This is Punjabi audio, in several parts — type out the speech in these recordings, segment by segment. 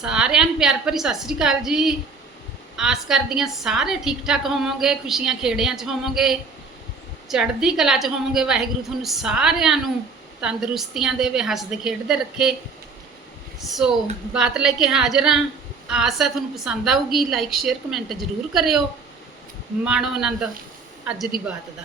ਸਾਰਿਆਂ ਨੂੰ ਪਿਆਰ ਭਰੀ ਸਤਿ ਸ੍ਰੀ ਅਕਾਲ ਜੀ। ਆਸ ਕਰਦੀਆਂ ਸਾਰੇ ਠੀਕ ਠਾਕ ਹੋਵੋਗੇ, ਖੁਸ਼ੀਆਂ ਖੇੜਿਆਂ 'ਚ ਹੋਵੋਗੇ, ਚੜ੍ਹਦੀ ਕਲਾ 'ਚ ਹੋਵੋਗੇ। ਵਾਹਿਗੁਰੂ ਤੁਹਾਨੂੰ ਸਾਰਿਆਂ ਨੂੰ ਤੰਦਰੁਸਤੀਆਂ ਦੇਵੇ, ਹੱਸਦੇ ਖੇਡਦੇ ਰੱਖੇ। ਸੋ ਬਾਤ ਲੈ ਕੇ ਹਾਜ਼ਰ ਹਾਂ। ਆਸ ਹੈ ਤੁਹਾਨੂੰ ਪਸੰਦ ਆਊਗੀ ਲਾਈਕ ਸ਼ੇਅਰ ਕਮੈਂਟ ਜ਼ਰੂਰ ਕਰਿਓ। ਮਾਣੋ ਆਨੰਦ, ਅੱਜ ਦੀ ਬਾਤ ਦਾ।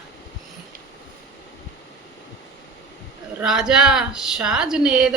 ਰਾਜਾ ਸ਼ਾਹ ਜਨੇਦ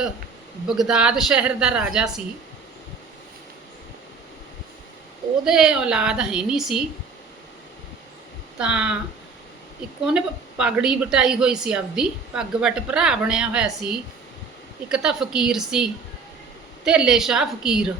ਬਗਦਾਦ ਸ਼ਹਿਰ ਦਾ ਰਾਜਾ ਸੀ। ਉਹਦੇ ਔਲਾਦ ਹੈ ਨਹੀਂ ਸੀ, ਤਾਂ ਇੱਕ ਉਹਨੇ ਪ- ਪਗੜੀ ਬਟਾਈ ਹੋਈ ਸੀ ਆਪਦੀ, ਪੱਗ ਵਟ ਭਰਾ ਬਣਿਆ ਹੋਇਆ ਸੀ, ਇੱਕ ਤਾਂ ਫਕੀਰ ਸੀ, ਧੇਲੇ ਸ਼ਾਹ ਫਕੀਰ।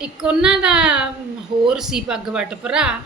ਇੱਕ ਉਹਨਾਂ ਦਾ ਹੋਰ ਸੀ ਪੱਗ ਵਟ ਭਰਾ,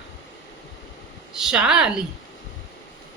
ਸ਼ਾਹ ਅਲੀ।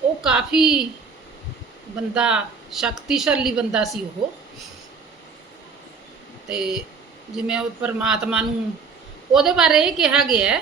ਉਹ ਕਾਫੀ ਬੰਦਾ, ਸ਼ਕਤੀਸ਼ਾਲੀ ਬੰਦਾ ਸੀ ਉਹ। ਤੇ ਜਿਵੇਂ ਉਹ ਪਰਮਾਤਮਾ ਨੂੰ ਉਹਦੇ ਬਾਰੇ ਇਹ ਕਿਹਾ ਗਿਆ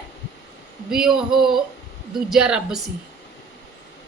ਵੀ ਉਹ ਦੂਜਾ ਰੱਬ ਸੀ।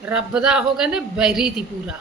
ਰੱਬ ਦਾ ਉਹ ਕਹਿੰਦੇ ਬੈਰੀ ਤੀ ਪੂਰਾ।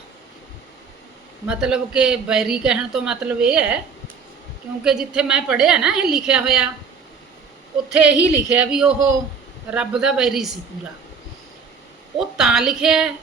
ਮਤਲਬ ਕਿ ਬੈਰੀ ਕਹਿਣ ਤੋਂ ਮਤਲਬ ਇਹ ਹੈ, ਕਿਉਂਕਿ ਜਿੱਥੇ ਮੈਂ ਪੜ੍ਹਿਆ ਨਾ, ਇਹ ਲਿਖਿਆ ਹੋਇਆ, ਉੱਥੇ ਇਹੀ ਲਿਖਿਆ ਵੀ ਉਹ ਰੱਬ ਦਾ ਬੈਰੀ ਸੀ ਪੂਰਾ। ਉਹ ਤਾਂ ਲਿਖਿਆ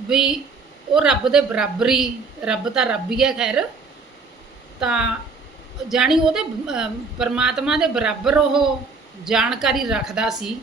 ਵੀ ਉਹ ਰੱਬ ਦੇ ਬਰਾਬਰੀ, ਰੱਬ ਤਾਂ ਰੱਬ ਹੀ ਹੈ ਖੈਰ, ਤਾਂ ਜਾਣੀ ਉਹਦੇ ਪਰਮਾਤਮਾ ਦੇ ਬਰਾਬਰ ਉਹ ਜਾਣਕਾਰੀ ਰੱਖਦਾ ਸੀ।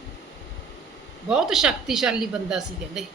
ਬਹੁਤ ਸ਼ਕਤੀਸ਼ਾਲੀ ਬੰਦਾ ਸੀ ਕਹਿੰਦੇ।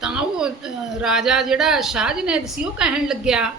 ਤਾਂ ਉਹ ਰਾਜਾ ਜਿਹੜਾ ਸ਼ਾਹ ਸੀ, ਉਹ ਕਹਿਣ ਲੱਗਿਆ,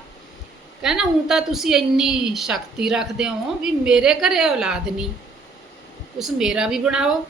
ਕਹਿੰਦਾ, ਹੁਣ ਤਾਂ ਤੁਸੀਂ ਇੰਨੀ ਸ਼ਕਤੀ ਰੱਖਦੇ ਹੋ ਵੀ ਮੇਰੇ ਘਰੇ ਔਲਾਦ ਨਹੀਂ ਕੁਛ ਮੇਰਾ ਵੀ ਬਣਾਓ।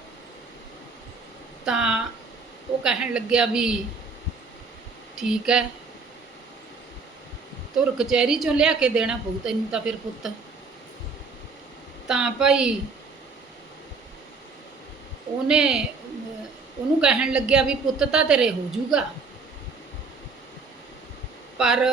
ਤਾਂ ਉਹ ਕਹਿਣ ਲੱਗਿਆ ਵੀ, ਠੀਕ ਹੈ ਤੁਰ ਕਚਹਿਰੀ ਚੋਂ ਲਿਆ ਕੇ ਦੇਣਾ ਪਊ ਤੈਨੂੰ ਤਾਂ ਫਿਰ ਪੁੱਤ। ਤਾਂ ਭਾਈ ਉਹਨੇ, ਉਹਨੂੰ ਕਹਿਣ ਲੱਗਿਆ ਵੀ ਪੁੱਤ ਤਾਂ ਤੇਰੇ ਹੋ ਜਾਊਗਾ ਪਰ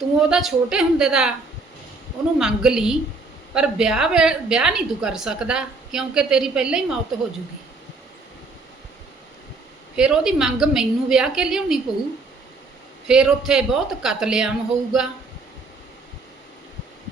ਤੂੰ ਉਹਦਾ ਛੋਟੇ ਹੁੰਦੇ ਦਾ ਉਹਨੂੰ ਮੰਗ ਲਈ, ਪਰ ਵਿਆਹ ਵਿਆਹ ਨਹੀਂ ਤੂੰ ਕਰ ਸਕਦਾ, ਕਿਉਂਕਿ ਤੇਰੀ ਪਹਿਲਾਂ ਹੀ ਮੌਤ ਹੋ ਜੂਗੀ। ਫਿਰ ਉਹਦੀ ਮੰਗ ਮੈਨੂੰ ਵਿਆਹ ਕੇ ਲਿਆਉਣੀ ਪਊ। ਫਿਰ ਉੱਥੇ ਬਹੁਤ ਕਤਲੇਆਮ ਹੋਊਗਾ।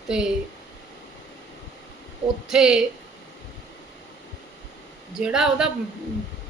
ਤੇ ਉੱਥੇ ਜਿਹੜਾ ਉਹਦਾ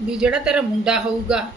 ਵੀ ਜਿਹੜਾ ਤੇਰਾ ਮੁੰਡਾ ਹੋਊਗਾ,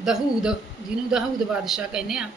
ਦਹੂਦ, ਜਿਹਨੂੰ ਦਹੂਦ ਬਾਦਸ਼ਾਹ ਕਹਿੰਦੇ ਆ,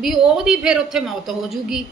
ਵੀ ਉਹਦੀ ਫਿਰ ਉੱਥੇ ਮੌਤ ਹੋ ਜੂਗੀ।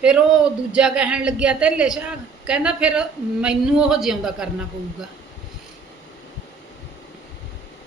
ਫਿਰ ਉਹ ਦੂਜਾ ਕਹਿਣ ਲੱਗਿਆ ਤੇਲੇ ਸ਼ਾਹ ਕਹਿੰਦਾ ਫਿਰ ਮੈਨੂੰ ਉਹ ਜਿਉਂਦਾ ਕਰਨਾ ਪਊਗਾ।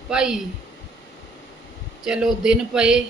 ਭਾਈ, ਚਲੋ ਦਿਨ ਪਏ।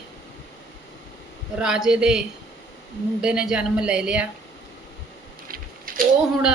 ਰਾਜੇ ਦੇ ਮੁੰਡੇ ਨੇ ਜਨਮ ਲੈ ਲਿਆ। ਉਹ ਹੁਣ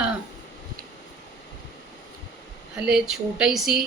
ਹਲੇ ਛੋਟਾ ਹੀ ਸੀ।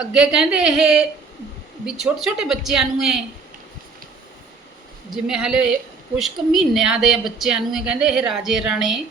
ਅੱਗੇ ਕਹਿੰਦੇ ਇਹ ਵੀ ਛੋਟੇ ਛੋਟੇ ਬੱਚਿਆਂ ਨੂੰ ਇਹ ਜਿਵੇਂ ਹਲੇ ਕੁਝ ਕੁ ਮਹੀਨਿਆਂ ਦੇ ਬੱਚਿਆਂ ਨੂੰ ਇਹ ਕਹਿੰਦੇ ਇਹ ਰਾਜੇ ਰਾਣੇ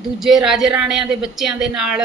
ਦੂਜੇ ਰਾਜੇ ਰਾਣਿਆਂ ਦੇ ਬੱਚਿਆਂ ਦੇ ਨਾਲ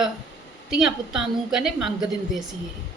ਧੀਆਂ ਪੁੱਤਾਂ ਨੂੰ ਕਹਿੰਦੇ ਮੰਗ ਦਿੰਦੇ ਸੀ ਇਹ।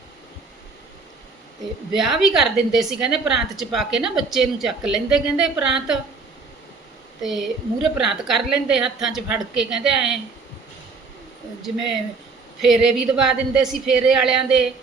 ਤੇ ਵਿਆਹ ਵੀ ਕਰ ਦਿੰਦੇ ਸੀ, ਕਹਿੰਦੇ ਪ੍ਰਾਂਤ ਚ ਪਾ ਕੇ ਨਾ ਬੱਚੇ ਨੂੰ ਚੱਕ ਲੈਂਦੇ, ਕਹਿੰਦੇ ਪ੍ਰਾਂਤ। ਤੇ ਮੂਰੇ ਪ੍ਰਾਂਤ ਕਰ ਲੈਂਦੇ, ਹੱਥਾਂ 'ਚ ਫੜ ਕੇ ਕਹਿੰਦੇ ਐ। ਜਿਵੇਂ ਫੇਰੇ ਵੀ ਦਵਾ ਦਿੰਦੇ ਸੀ ਫੇਰੇ ਵਾਲਿਆਂ ਦੇ।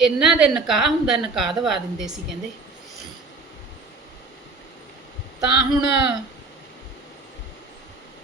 ਇਹਨਾਂ ਦੇ ਨਿਕਾਹ ਹੁੰਦਾ, ਨਿਕਾਹ ਦਵਾ ਦਿੰਦੇ ਸੀ ਕਹਿੰਦੇ। ਤਾਂ ਹੁਣ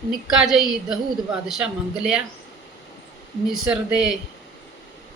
ਨਿੱਕਾ ਜਿਹੀ ਦਹੂਦ ਬਾਦਸ਼ਾਹ ਮੰਗ ਲਿਆ। ਮਿਸਰ ਦੇ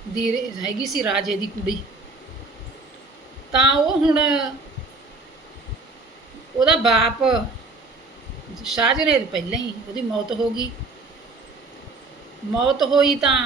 ਦੀ ਹੈਗੀ ਸੀ ਰਾਜੇ ਦੀ ਕੁੜੀ। ਤਾਂ ਉਹ ਹੁਣ ਉਹਦਾ ਬਾਪ ਸ਼ਾਹਜਹਾਨ ਪਹਿਲਾਂ ਹੀ ਉਹਦੀ ਮੌਤ ਹੋ ਗਈ। ਮੌਤ ਹੋਈ ਤਾਂ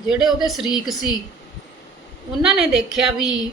ਜਿਹੜੇ ਉਹਦੇ ਸ਼ਰੀਕ ਸੀ, ਉਹਨਾਂ ਨੇ ਦੇਖਿਆ ਵੀ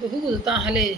ਬਹੂਦ ਤਾਂ ਹਲੇ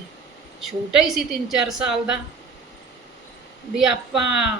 ਛੋਟਾ ਹੀ ਸੀ 3-4 ਸਾਲ ਦਾ, ਵੀ ਆਪਾਂ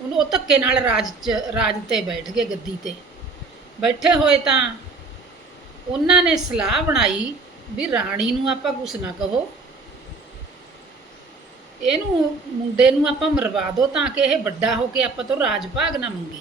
ਉਹਨੂੰ ਉਹ ਧੱਕੇ ਨਾਲ ਰਾਜ ਚ, ਰਾਜ ਤੇ ਬੈਠ ਗਏ ਗੱਦੀ ਤੇ। ਬੈਠੇ ਹੋਏ ਤਾਂ ਉਹਨਾਂ ਨੇ ਸਲਾਹ ਬਣਾਈ ਵੀ ਰਾਣੀ ਨੂੰ ਆਪਾਂ ਕੁਛ ਨਾ ਕਹੋ। ਇਹਨੂੰ, ਮੁੰਡੇ ਨੂੰ ਆਪਾਂ ਮਰਵਾ ਦਿਓ ਤਾਂ ਕਿ ਇਹ ਵੱਡਾ ਹੋ ਕੇ ਆਪਾਂ ਤੋਂ ਰਾਜ ਭਾਗ ਨਾ ਮੰਗੇ।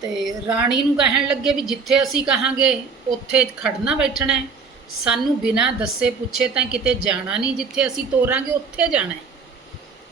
ਤੇ ਰਾਣੀ ਨੂੰ ਕਹਿਣ ਲੱਗੇ ਵੀ ਜਿੱਥੇ ਅਸੀਂ ਕਹਾਂਗੇ, ਉੱਥੇ ਖੜਨਾ ਬੈਠਣਾ ਸਾਨੂੰ ਬਿਨਾਂ ਦੱਸੇ ਪੁੱਛੇ ਤਾਂ ਕਿਤੇ ਜਾਣਾ ਨਹੀਂ, ਜਿੱਥੇ ਅਸੀਂ ਤੋਰਾਂਗੇ ਉੱਥੇ ਜਾਣਾ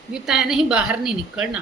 ਵੀ ਤਾਂ ਨਹੀਂ ਬਾਹਰ ਨਹੀਂ ਨਿਕਲਣਾ।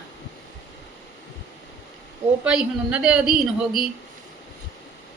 ਉਹ ਭਾਈ ਹੁਣ ਉਹਨਾਂ ਦੇ ਅਧੀਨ ਹੋ ਗਈ।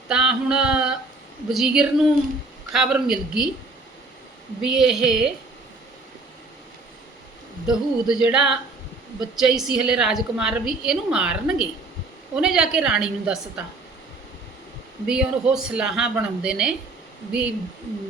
ਤਾਂ ਹੁਣ ਵਜ਼ੀਰ ਨੂੰ ਖਬਰ ਮਿਲ ਗਈ ਵੀ ਇਹ ਦਹੂਦ ਜਿਹੜਾ ਬੱਚਾ ਹੀ ਸੀ ਹਲੇ ਰਾਜਕੁਮਾਰ ਵੀ ਇਹਨੂੰ ਮਾਰਨਗੇ। ਉਹਨੇ ਜਾ ਕੇ ਰਾਣੀ ਨੂੰ ਦੱਸਤਾ ਵੀ ਉਹ ਸਲਾਹਾਂ ਬਣਾਉਂਦੇ ਨੇ ਵੀ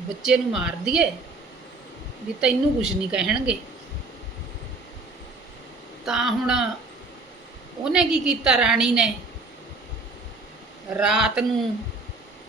ਬੱਚੇ ਨੂੰ ਮਾਰ ਦਈਏ, ਵੀ ਤੈਨੂੰ ਕੁਝ ਨਹੀਂ ਕਹਿਣਗੇ। ਤਾਂ ਹੁਣ ਉਹਨੇ ਕੀ ਕੀਤਾ? ਰਾਣੀ ਨੇ ਰਾਤ ਨੂੰ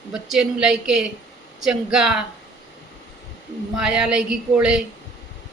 ਬੱਚੇ ਨੂੰ ਲੈ ਕੇ ਚੰਗਾ ਮਾਇਆ ਲੈ ਗਈ ਕੋਲੇ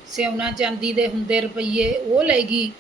ਸਿਉਨਾ ਚਾਂਦੀ ਦੇ ਹੁੰਦੇ ਰੁਪਈਏ ਉਹ ਲੈ ਗਈ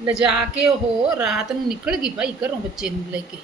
ਲਿਜਾ ਕੇ ਉਹ ਰਾਤ ਨੂੰ ਨਿਕਲ ਗਈ ਭਾਈ ਘਰੋਂ ਬੱਚੇ ਨੂੰ ਲੈ ਕੇ।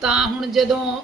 ਤਾਂ ਹੁਣ ਜਦੋਂ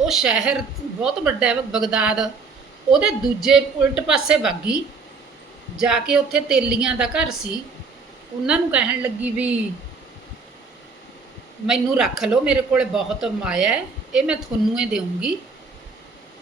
ਉਹ ਸ਼ਹਿਰ ਬਹੁਤ ਵੱਡਾ ਹੈ, ਬਗਦਾਦ, ਉਹਦੇ ਦੂਜੇ ਉਲਟ ਪਾਸੇ ਵਾਗੀ ਜਾ ਕੇ ਉੱਥੇ ਤੇਲੀਆਂ ਦਾ ਘਰ ਸੀ। ਉਹਨਾਂ ਨੂੰ ਕਹਿਣ ਲੱਗੀ ਵੀ ਮੈਨੂੰ ਰੱਖ ਲਓ, ਮੇਰੇ ਕੋਲੇ ਬਹੁਤ ਮਾਇਆ ਹੈ, ਇਹ ਮੈਂ ਤੁਹਾਨੂੰ ਹੀ ਦੇਵਾਂਗੀ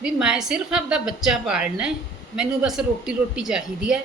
ਵੀ ਮੈਂ ਸਿਰਫ ਆਪਦਾ ਬੱਚਾ ਪਾਲਣਾ ਹੈ, ਮੈਨੂੰ ਬਸ ਰੋਟੀ ਰੋਟੀ ਚਾਹੀਦੀ ਹੈ।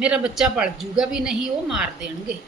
ਮੇਰਾ ਬੱਚਾ ਪਲ ਜੂਗਾ ਵੀ ਨਹੀਂ, ਉਹ ਮਾਰ ਦੇਣਗੇ।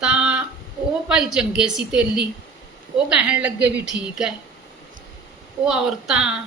ਤਾਂ ਉਹ ਭਾਈ ਚੰਗੇ ਸੀ ਤੇਲੀ, ਉਹ ਕਹਿਣ ਲੱਗੇ ਵੀ ਠੀਕ ਹੈ। ਉਹ ਔਰਤਾਂ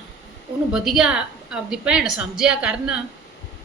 ਉਹਨੂੰ ਵਧੀਆ ਆਪਦੀ ਭੈਣ ਸਮਝਿਆ ਕਰਨ,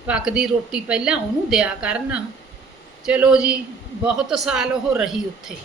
ਪੱਕਦੀ ਰੋਟੀ ਪਹਿਲਾਂ ਉਹਨੂੰ ਦਿਆ ਕਰਨ। ਚਲੋ ਜੀ, ਬਹੁਤ ਸਾਲ ਉਹ ਰਹੀ ਉੱਥੇ।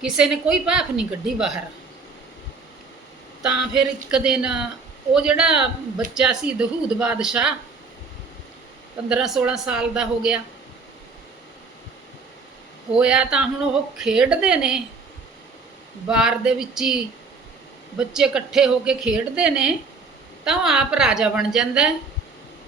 ਕਿਸੇ ਨੇ ਕੋਈ ਭਾਫ ਨਹੀਂ ਕੱਢੀ ਬਾਹਰ। ਤਾਂ ਫਿਰ ਇੱਕ ਦਿਨ ਉਹ ਜਿਹੜਾ ਬੱਚਾ ਸੀ, ਦਹੂਦ ਬਾਦਸ਼ਾਹ 15 16 ਸਾਲ ਦਾ ਹੋ ਗਿਆ। ਹੋਇਆ ਤਾਂ ਹੁਣ ਉਹ ਖੇਡਦੇ ਨੇ। ਬਾਰ ਦੇ ਵਿੱਚ ਹੀ ਬੱਚੇ ਇਕੱਠੇ ਹੋ ਕੇ ਖੇਡਦੇ ਨੇ, ਤਾਂ ਉਹ ਆਪ ਰਾਜਾ ਬਣ ਜਾਂਦਾ ਹੈ।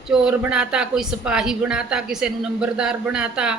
ਚੋਰ ਬਣਾਤਾ, ਕੋਈ ਸਿਪਾਹੀ ਬਣਾਤਾ, ਕਿਸੇ ਨੂੰ ਨੰਬਰਦਾਰ ਬਣਾਤਾ।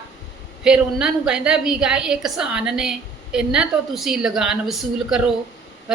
ਫਿਰ ਉਹਨਾਂ ਨੂੰ ਕਹਿੰਦਾ ਵੀ ਗਾ, ਇਹ ਕਿਸਾਨ ਨੇ, ਇਹਨਾਂ ਤੋਂ ਤੁਸੀਂ ਲਗਾਨ ਵਸੂਲ ਕਰੋ,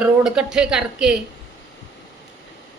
ਰੋਡ ਇਕੱਠੇ ਕਰਕੇ।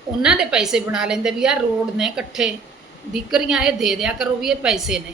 ਉਹਨਾਂ ਦੇ ਪੈਸੇ ਬਣਾ ਲੈਂਦੇ ਵੀ ਆ ਰੋਡ ਨੇ ਇਕੱਠੇ, ਦੀਕਰੀਆਂ ਇਹ ਦੇ ਦਿਆ ਕਰੋ ਵੀ ਇਹ ਪੈਸੇ ਨੇ।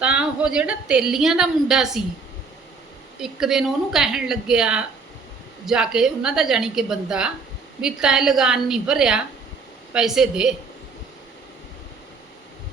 ਤਾਂ ਉਹ ਜਿਹੜਾ ਤੇਲੀਆਂ ਦਾ ਮੁੰਡਾ ਸੀ, ਇੱਕ ਦਿਨ ਉਹਨੂੰ ਕਹਿਣ ਲੱਗਿਆ, ਜਾ ਕੇ ਉਹਨਾਂ ਦਾ ਜਾਣੀ ਕਿ ਬੰਦਾ, ਵੀ ਤੈਂ ਲਗਾਨ ਨਹੀਂ ਭਰਿਆ, ਪੈਸੇ ਦੇ।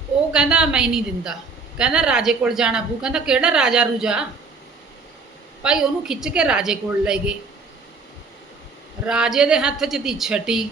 ਉਹ ਕਹਿੰਦਾ ਮੈਂ ਨਹੀਂ ਦਿੰਦਾ। ਕਹਿੰਦਾ ਰਾਜੇ ਕੋਲ ਜਾਣਾ ਪਊ। ਕਹਿੰਦਾ ਕਿਹੜਾ ਰਾਜਾ ਰੂਜਾ? ਭਾਈ ਉਹਨੂੰ ਖਿੱਚ ਕੇ ਰਾਜੇ ਕੋਲ ਲੈ ਗਏ। ਰਾਜੇ ਦੇ ਹੱਥ 'ਚ ਦੀ ਛਟੀ।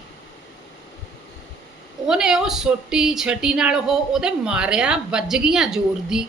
ਉਹਨੇ ਉਹ ਸੋਟੀ ਛਟੀ ਨਾਲ ਉਹ ਉਹਦੇ ਮਾਰਿਆ, ਵੱਜ ਗਈਆਂ ਜ਼ੋਰ ਦੀ।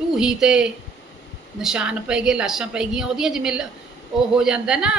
ਢੂਹੀ ਤੇ ਨਿਸ਼ਾਨ ਪੈ ਗਏ, ਲਾਸ਼ਾਂ ਪੈ ਗਈਆਂ। ਉਹਦੀਆਂ ਜਿਵੇਂ ਉਹ ਹੋ ਜਾਂਦਾ ਨਾ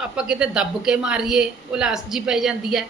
ਆਪਾਂ ਕਿਤੇ ਦੱਬ ਕੇ ਮਾਰੀਏ, ਉਹ ਲਾਸ਼ ਜੀ ਪੈ ਜਾਂਦੀ ਹੈ।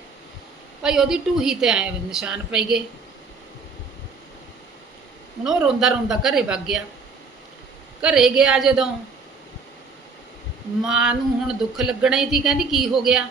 ਭਾਈ ਉਹਦੀ ਢੂਹੀ ਤੇ ਆਏ ਨਿਸ਼ਾਨ ਪਈ ਗਏ। ਹੁਣ ਉਹ ਰੋਂਦਾ ਰੋਂਦਾ ਘਰੇ ਵਗ ਗਿਆ। ਘਰੇ ਗਿਆ ਜਦੋਂ ਮਾਂ ਨੂੰ ਹੁਣ ਦੁੱਖ ਲੱਗਣਾ ਹੀ ਸੀ, ਕਹਿੰਦੀ ਕੀ ਹੋ ਗਿਆ?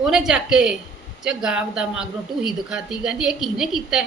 ਉਹਨੇ ਚੱਕ ਕੇ ਝੱਗਾ ਆਪਦਾ ਮਗਰੋਂ ਢੂਹੀ ਦਿਖਾਤੀ, ਕਹਿੰਦੀ ਇਹ ਕਿਹਨੇ ਕੀਤਾ?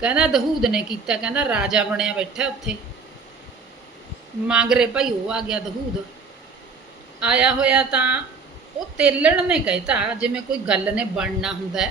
ਕਹਿੰਦਾ ਦਹੂਦ ਨੇ ਕੀਤਾ, ਕਹਿੰਦਾ ਰਾਜਾ ਬਣਿਆ ਬੈਠਾ ਉੱਥੇ। ਮੰਗਰੇ ਭਾਈ ਉਹ ਆ ਗਿਆ ਦਹੂਦ। ਆਇਆ ਹੋਇਆ ਤਾਂ ਉਹ ਤੇਲਣ ਨੇ ਕਹਿਤਾ ਜਿਵੇਂ ਕੋਈ ਗੱਲ ਨੇ ਬਣਨਾ ਹੁੰਦਾ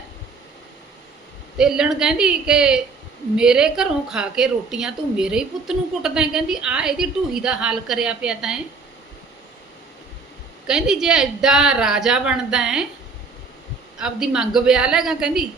ਤੇਲਣ ਕਹਿੰਦੀ ਕਿ ਮੇਰੇ ਘਰੋਂ ਖਾ ਕੇ ਰੋਟੀਆਂ ਤੂੰ ਮੇਰੇ ਹੀ ਪੁੱਤ ਨੂੰ ਕੁੱਟਦਾ ਕਹਿੰਦੀ, ਆ, ਇਹਦੀ ਢੂਹੀ ਦਾ ਹਾਲ ਕਰਿਆ ਪਿਆ ਤਾਂ ਹੈ। ਕਹਿੰਦੀ, ਜੇ ਐਡਾ ਰਾਜਾ ਬਣਦਾ ਹੈ, ਆਪਦੀ ਮੰਗ ਵਿਆਹ ਲੈਗਾ ਕਹਿੰਦੀ,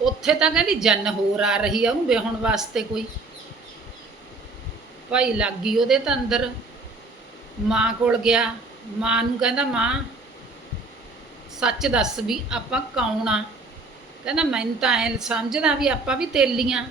ਉੱਥੇ ਤਾਂ ਕਹਿੰਦੀ ਜਨ ਹੋਰ ਆ ਰਹੀ ਆ ਉਹਨੂੰ ਵਿਆਹਣ ਵਾਸਤੇ ਕੋਈ। ਭਾਈ ਲੱਗ ਗਈ ਉਹਦੇ ਤਾਂ ਅੰਦਰ। ਮਾਂ ਕੋਲ ਗਿਆ। ਮਾਂ ਨੂੰ ਕਹਿੰਦਾ, ਮਾਂ, ਸੱਚ ਦੱਸ ਵੀ ਆਪਾਂ ਕੌਣ ਆ? ਕਹਿੰਦਾ, ਮੈਨੂੰ ਤਾਂ ਐ ਸਮਝਦਾ ਵੀ ਆਪਾਂ ਵੀ ਤੇਲੀਆਂ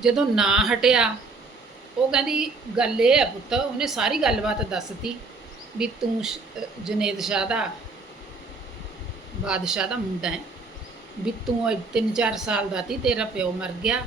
ਜਦੋਂ ਨਾ ਹਟਿਆ, ਉਹ ਕਹਿੰਦੀ, ਗੱਲ ਇਹ ਹੈ ਪੁੱਤ, ਉਹਨੇ ਸਾਰੀ ਗੱਲਬਾਤ ਦੱਸਤੀ ਵੀ ਤੂੰ ਜਨੇਦ ਸ਼ਾਹ ਦਾ, ਬਾਦਸ਼ਾਹ ਦਾ ਮੁੰਡਾ ਹੈ, ਵੀ ਤੂੰ 3-4 ਸਾਲ ਦਾ ਤੀ ਤੇਰਾ ਪਿਓ ਮਰ ਗਿਆ,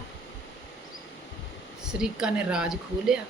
ਸ਼ਰੀਕਾ ਨੇ ਰਾਜ ਖੋਹ ਲਿਆ,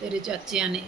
ਤੇਰੇ ਚਾਚਿਆਂ ਨੇ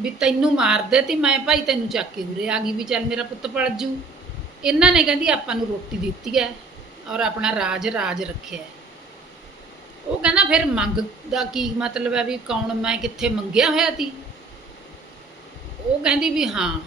ਵੀ ਤੈਨੂੰ ਮਾਰਦੇ ਤੇ ਮੈਂ ਭਾਈ ਤੈਨੂੰ ਚੱਕ ਕੇ ਉਰੇ ਆ ਗਈ ਵੀ ਚੱਲ ਮੇਰਾ ਪੁੱਤ ਪਲ ਜੂ ਇਹਨਾਂ ਨੇ ਕਹਿੰਦੀ ਆਪਾਂ ਨੂੰ ਰੋਟੀ ਦਿੱਤੀ ਹੈ ਔਰ ਆਪਣਾ ਰਾਜ ਰਾਜ ਰੱਖਿਆ ਉਹ ਕਹਿੰਦਾ ਫਿਰ ਮੰਗ ਦਾ ਕੀ ਮਤਲਬ ਹੈ ਵੀ ਕੌਣ ਮੈਂ ਕਿੱਥੇ ਮੰਗਿਆ ਹੋਇਆ ਤੀ ਉਹ ਕਹਿੰਦੀ ਵੀ ਹਾਂ।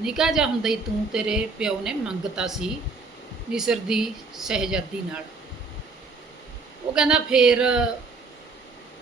ਨਿਕਾ ਜਾ ਹੁੰਦਾ ਹੀ ਤੂੰ ਤੇਰੇ ਪਿਓ ਨੇ ਮੰਗਤਾ ਸੀ ਮਿਸਰ ਦੀ ਸਹਿਜਾਦੀ ਨਾਲ। ਉਹ ਕਹਿੰਦਾ ਫੇਰ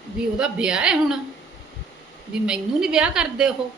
ਵੀ ਉਹਦਾ ਵਿਆਹ ਹੈ ਹੁਣ। ਵੀ ਮੈਨੂੰ ਨਹੀਂ ਵਿਆਹ ਕਰਦੇ ਉਹ।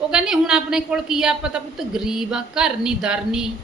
ਉਹ ਕਹਿੰਦੀ, ਹੁਣ ਆਪਣੇ ਕੋਲ ਕੀ ਆ? ਆਪਾਂ ਤਾਂ ਪੁੱਤ ਗਰੀਬ ਆ, ਘਰ ਨਹੀਂ ਦਰ ਨਹੀਂ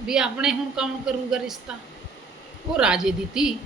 ਵੀ ਆਪਣੇ ਹੁਣ ਕੌਣ ਕਰੂਗਾ ਰਿਸ਼ਤਾ? ਉਹ ਰਾਜੇ ਦੀ ਧੀ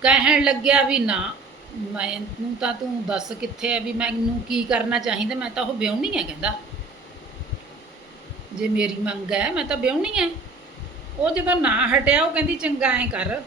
ਕਹਿਣ ਲੱਗਿਆ ਵੀ ਨਾ ਮੈਨੂੰ ਤਾਂ ਤੂੰ ਦੱਸ ਕਿੱਥੇ ਹੈ ਵੀ ਮੈਨੂੰ ਕੀ ਕਰਨਾ ਚਾਹੀਦਾ? ਮੈਂ ਤਾਂ ਉਹ ਵਿਆਹਣੀ ਹੈ ਕਹਿੰਦਾ। ਜੇ ਮੇਰੀ ਮੰਗ ਹੈ ਮੈਂ ਤਾਂ ਵਿਆਹਣੀ ਹੈ ਉਹ ਜਦੋਂ ਨਾ ਹਟਿਆ, ਉਹ ਕਹਿੰਦੀ, ਚੰਗਾ ਐ ਕਰ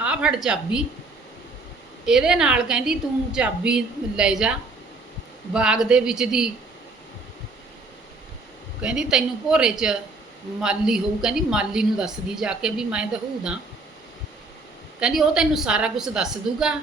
ਆ ਫੜ ਚਾਬੀ। ਇਹਦੇ ਨਾਲ ਕਹਿੰਦੀ ਤੂੰ ਚਾਬੀ ਲੈ ਜਾ ਬਾਗ ਦੇ ਵਿੱਚ ਦੀ। ਕਹਿੰਦੀ ਤੈਨੂੰ ਭੋਰੇ 'ਚ ਮਾਲੀ ਹੋਊ ਕਹਿੰਦੀ ਮਾਲੀ ਨੂੰ ਦੱਸਦੀ ਜਾ ਕੇ ਵੀ ਮੈਂ ਦਹੂਦਾ ਕਹਿੰਦੀ ਉਹ ਤੈਨੂੰ ਸਾਰਾ ਕੁਝ ਦੱਸ ਦੂਗਾ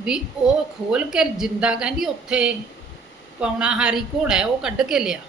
ਵੀ ਉਹ ਖੋਲ ਕੇ ਜਿੰਦਾ ਕਹਿੰਦੀ ਉੱਥੇ ਪੌਣਾ ਹਾਰੀ ਘੋੜਾ ਹੈ, ਉਹ ਕੱਢ ਕੇ ਲਿਆ।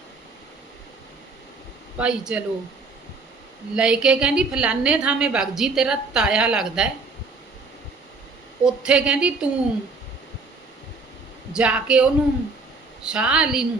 ਭਾਈ ਚਲੋ ਲੈ ਕੇ ਕਹਿੰਦੀ ਫਲਾਨੇ ਥਾਵੇਂ ਵਗ ਜੀ ਤੇਰਾ ਤਾਇਆ ਲੱਗਦਾ ਹੈ। ਉੱਥੇ ਕਹਿੰਦੀ ਤੂੰ ਜਾ ਕੇ ਉਹਨੂੰ, ਸ਼ਾਹ ਅਲੀ ਨੂੰ,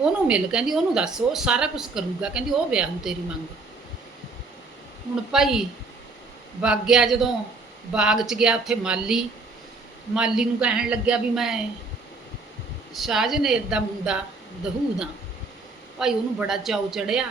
ਉਹਨੂੰ ਮਿਲ, ਕਹਿੰਦੀ ਉਹਨੂੰ ਦੱਸ, ਉਹ ਸਾਰਾ ਕੁਝ ਕਰੂਗਾ, ਕਹਿੰਦੀ ਉਹ ਵਿਆਹੂ ਤੇਰੀ ਮੰਗ। ਹੁਣ ਭਾਈ ਵਗ ਗਿਆ ਜਦੋਂ, ਬਾਗ ਚ ਗਿਆ ਉੱਥੇ ਮਾਲੀ ਮਾਲੀ ਨੂੰ ਕਹਿਣ ਲੱਗਿਆ ਵੀ ਮੈਂ ਸ਼ਾਹਜਨੇਰ ਦਾ ਮੁੰਡਾ ਦਹੂ ਦਾ, ਭਾਈ ਉਹਨੂੰ ਬੜਾ ਚਾਉ ਚੜਿਆ।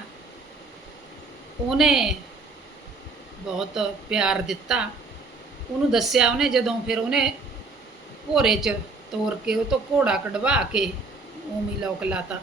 ਉਹਨੇ ਬਹੁਤ ਪਿਆਰ ਦਿੱਤਾ। ਉਹਨੂੰ ਦੱਸਿਆ ਉਹਨੇ, ਜਦੋਂ ਫਿਰ ਉਹਨੇ ਘੋੜੇ 'ਚ ਤੋਰ ਕੇ ਉਹ ਤੋਂ ਘੋੜਾ ਕਢਵਾ ਕੇ ਉਮੀ ਲੋਕ ਲਾਤਾ।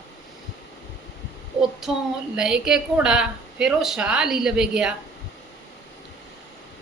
ਉੱਥੋਂ ਲੈ ਕੇ ਘੋੜਾ, ਫਿਰ ਉਹ ਸ਼ਾਹ ਅਲੀ ਲਵੇ ਗਿਆ।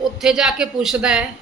ਉੱਥੇ ਜਾ ਕੇ ਪੁੱਛਦਾ ਹੈ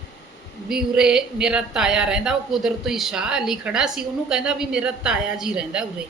ਵੀ ਉਰੇ ਮੇਰਾ ਤਾਇਆ ਰਹਿੰਦਾ, ਉਹ ਕੁਦਰਤੋਂ ਹੀ ਸ਼ਾਹ ਅਲੀ ਖੜਾ ਸੀ। ਉਹਨੂੰ ਕਹਿੰਦਾ ਵੀ ਮੇਰਾ ਤਾਇਆ ਜੀ ਰਹਿੰਦਾ ਉਰੇ।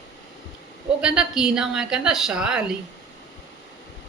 ਉਹ ਕਹਿੰਦਾ, ਕੀ ਨਾਮ ਹੈ? ਕਹਿੰਦਾ, ਸ਼ਾਹ ਅਲੀ।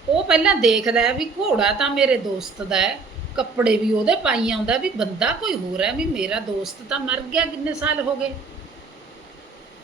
ਉਹ ਪਹਿਲਾਂ ਦੇਖਦਾ ਹੈ ਵੀ ਘੋੜਾ ਤਾਂ ਮੇਰੇ ਦੋਸਤ ਦਾ ਹੈ। ਕੱਪੜੇ ਵੀ ਉਹਦੇ ਪਾਈ ਆਉਂਦਾ ਵੀ ਬੰਦਾ ਕੋਈ ਹੋਰ ਹੈ ਵੀ ਮੇਰਾ ਦੋਸਤ ਤਾਂ ਮਰ ਗਿਆ ਕਿੰਨੇ ਸਾਲ ਹੋ ਗਏ।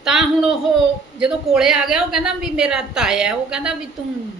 ਤਾਂ ਹੁਣ ਉਹ ਜਦੋਂ ਕੋਲੇ ਆ ਗਿਆ, ਉਹ ਕਹਿੰਦਾ ਵੀ ਮੇਰਾ ਤਾਇਆ ਉਹ ਕਹਿੰਦਾ ਵੀ ਤੂੰ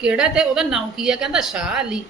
ਕਿਹੜਾ ਤੇ ਉਹਦਾ ਨਾਮ ਕੀ ਹੈ? ਕਹਿੰਦਾ ਸ਼ਾਹ ਅਲੀ।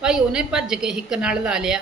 ਭਾਈ ਉਹਨੇ ਭੱਜ ਕੇ ਹਿੱਕ ਨਾਲ ਲਾ ਲਿਆ।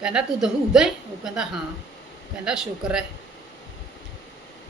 ਕਹਿੰਦਾ ਤੂੰ ਦਹੂਦਾ ਹੈ? ਉਹ ਕਹਿੰਦਾ ਹਾਂ। ਕਹਿੰਦਾ ਸ਼ੁਕਰ ਹੈ।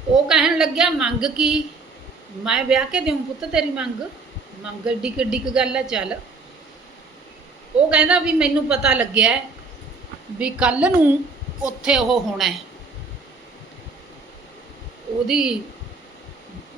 ਉਹ ਕਹਿਣ ਲੱਗਿਆ, ਮੰਗ ਕੀ? ਮੈਂ ਵਿਆਹ ਕੇ ਦੇਉਂ ਪੁੱਤ ਤੇਰੀ ਮੰਗ? ਮੰਗ ਏਡੀ ਕਿੱਡੀ ਕੁ ਗੱਲ ਹੈ, ਚੱਲ। ਉਹ ਕਹਿੰਦਾ ਵੀ ਮੈਨੂੰ ਪਤਾ ਲੱਗਿਆ ਵੀ ਕੱਲ ਨੂੰ ਉੱਥੇ ਉਹ ਹੋਣਾ ਹੈ। ਉਹਦੀ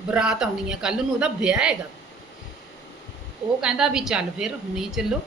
ਬਰਾਤ ਆਉਣੀ ਹੈ ਕੱਲ ਨੂੰ ਉਹਦਾ ਵਿਆਹ ਹੈਗਾ। ਉਹ ਕਹਿੰਦਾ ਵੀ ਚੱਲ ਫਿਰ ਹੁਣੀ ਚੱਲੋ।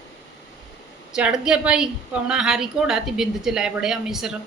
ਚੜ ਗਏ ਭਾਈ, ਪੌਣਾ ਹਾਰੀ ਘੋੜਾ ਤੇ ਬਿੰਦ ਚ ਲੈ ਬੜਿਆ ਮਿਸਰ।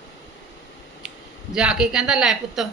ਜਾ ਕੇ ਕਹਿੰਦਾ, ਲੈ ਪੁੱਤ,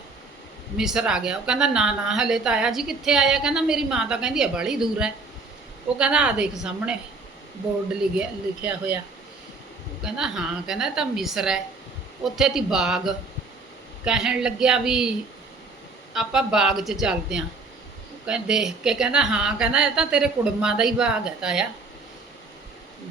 ਮਿਸਰ ਆ ਗਿਆ। ਉਹ ਕਹਿੰਦਾ, ਨਾ ਨਾ, ਹਲੇ ਤਾਂ ਆਇਆ ਜੀ ਕਿੱਥੇ ਆਇਆ? ਕਹਿੰਦਾ, ਮੇਰੀ ਮਾਂ ਤਾਂ ਕਹਿੰਦੀ ਹੈ ਬੜੀ ਦੂਰ ਹੈ। ਉਹ ਕਹਿੰਦਾ ਆ ਦੇਖ ਸਾਹਮਣੇ। ਬੋਰਡ ਲਿਖਿਆ ਲਿਖਿਆ ਹੋਇਆ। ਉਹ ਕਹਿੰਦਾ, ਹਾਂ, ਕਹਿੰਦਾ ਇਹ ਤਾਂ ਮਿਸਰ ਹੈ। ਉੱਥੇ ਤੀ ਬਾਗ ਕਹਿਣ ਲੱਗਿਆ ਵੀ ਆਪਾਂ ਬਾਗ 'ਚ ਚੱਲਦੇ ਆਂ ਉਹ ਦੇਖ ਕੇ ਕਹਿੰਦਾ, ਹਾਂ, ਕਹਿੰਦਾ ਇਹ ਤਾਂ ਤੇਰੇ ਕੁੜਮਾਂ ਦਾ ਹੀ ਬਾਗ ਹੈ ਤਾਇਆ।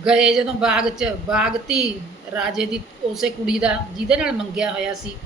ਗਏ ਜਦੋਂ ਬਾਗ 'ਚ, ਬਾਗ ਤੀ ਰਾਜੇ ਦੀ, ਉਸੇ ਕੁੜੀ ਦਾ ਜਿਹਦੇ ਨਾਲ ਮੰਗਿਆ ਹੋਇਆ ਸੀ।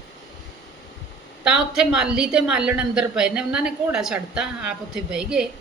ਤਾਂ ਉੱਥੇ ਮਾਲੀ ਤੇ ਮਾਲਣ ਅੰਦਰ ਪਏ ਨੇ, ਉਹਨਾਂ ਨੇ ਘੋੜਾ ਛੱਡਤਾ, ਆਪ ਉੱਥੇ ਬਹਿ ਗਏ।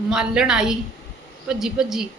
ਮਾਲਣ ਆਈ, ਭੱਜੀ ਭੱਜੀ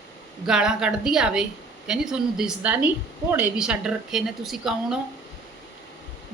ਗਾਲਾਂ ਕੱਢਦੀ ਆਵੇ। ਕਹਿੰਦੀ, ਤੁਹਾਨੂੰ ਦਿਸਦਾ ਨਹੀਂ, ਘੋੜੇ ਵੀ ਛੱਡ ਰੱਖੇ ਨੇ, ਤੁਸੀਂ ਕੌਣ ਹੋ?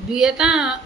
ਵੀ ਇਹ ਤਾਂ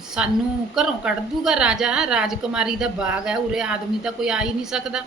ਸਾਨੂੰ ਘਰੋਂ ਕੱਢ ਦੂਗਾ ਰਾਜਾ, ਰਾਜਕੁਮਾਰੀ ਦਾ ਬਾਗ ਹੈ, ਉਰੇ ਆਦਮੀ ਤਾਂ ਕੋਈ ਆ ਹੀ ਨਹੀਂ ਸਕਦਾ।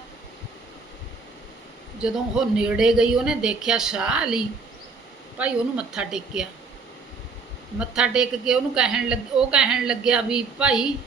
ਜਦੋਂ ਉਹ ਨੇੜੇ ਗਈ, ਉਹਨੇ ਦੇਖਿਆ ਸ਼ਾਹ ਅਲੀ। ਭਾਈ, ਉਹਨੂੰ ਮੱਥਾ ਟੇਕਿਆ। ਮੱਥਾ ਟੇਕ ਕੇ ਉਹਨੂੰ ਕਹਿਣ ਲੱਗ, ਉਹ ਕਹਿਣ ਲੱਗਿਆ ਵੀ, ਭਾਈ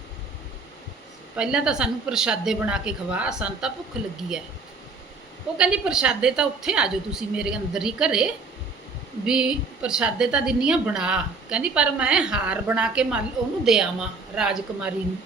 ਪਹਿਲਾਂ ਤਾਂ ਸਾਨੂੰ ਪ੍ਰਸ਼ਾਦੇ ਬਣਾ ਕੇ ਖਵਾ, ਸਾਨੂੰ ਤਾਂ ਭੁੱਖ ਲੱਗੀ ਹੈ ਉਹ ਕਹਿੰਦੀ, ਪ੍ਰਸ਼ਾਦੇ ਤਾਂ ਉੱਥੇ ਆ ਜਾਓ ਤੁਸੀਂ ਮੇਰੇ ਅੰਦਰ ਹੀ ਘਰੇ, ਵੀ ਪ੍ਰਸ਼ਾਦੇ ਤਾਂ ਦਿੰਨੀਆਂ ਬਣਾ। ਕਹਿੰਦੀ, ਪਰ ਮੈਂ ਹਾਰ ਬਣਾ ਕੇ ਮਲ ਉਹਨੂੰ ਦੇ ਆਵਾਂ, ਰਾਜਕੁਮਾਰੀ ਨੂੰ।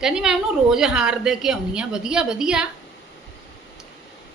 ਕਹਿੰਦੀ, ਮੈਂ ਉਹਨੂੰ ਰੋਜ਼ ਹਾਰ ਦੇ ਕੇ ਆਉਣੀ ਆ, ਵਧੀਆ ਵਧੀਆ।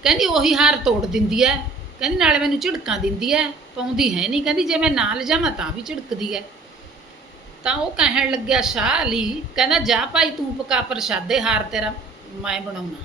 ਕਹਿੰਦੀ, ਉਹੀ ਹਾਰ ਤੋੜ ਦਿੰਦੀ ਐ। ਕਹਿੰਦੀ, ਨਾਲੇ ਮੈਨੂੰ ਝਿੜਕਾਂ ਦਿੰਦੀ ਐ, ਪਾਉਂਦੀ ਹੈ ਨਹੀਂ। ਕਹਿੰਦੀ, ਜੇ ਮੈਂ ਨਾਲ ਜਾਵਾਂ ਤਾਂ ਵੀ ਝਿੜਕਦੀ ਐ। ਤਾਂ ਉਹ ਕਹਿਣ ਲੱਗਿਆ, ਸ਼ਾਹ ਅਲੀ, ਕਹਿੰਦਾ, ਜਾ ਭਾਈ, ਤੂੰ ਪਕਾ ਪ੍ਰਸ਼ਾਦੇ, ਹਾਰ ਤੇਰਾ ਮੈਂ ਬਣਾਉਣਾ।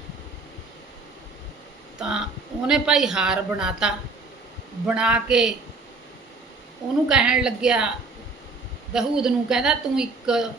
ਤਾਂ ਉਹਨੇ ਭਾਈ ਹਾਰ ਬਣਾਤਾ। ਬਣਾ ਕੇ ਉਹਨੂੰ ਕਹਿਣ ਲੱਗਿਆ, ਦਹੂਦ ਨੂੰ ਕਹਿੰਦਾ, ਤੂੰ ਇੱਕ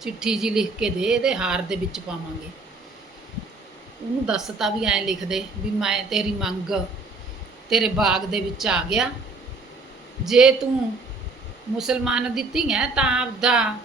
ਚਿੱਠੀ ਜੀ ਲਿਖ ਕੇ ਦੇ, ਇਹਦੇ ਹਾਰ ਦੇ ਵਿੱਚ ਪਾਵਾਂਗੇ। ਉਹਨੂੰ ਦੱਸਤਾ ਵੀ ਐਂ ਲਿਖ ਦੇ, ਵੀ ਮੈਂ ਤੇਰੀ ਮੰਗ ਤੇਰੇ ਬਾਗ ਦੇ ਵਿੱਚ ਆ ਗਿਆ। ਜੇ ਤੂੰ ਮੁਸਲਮਾਨ ਦੀ ਧੀ ਹੈ ਤਾਂ ਆਪਦਾ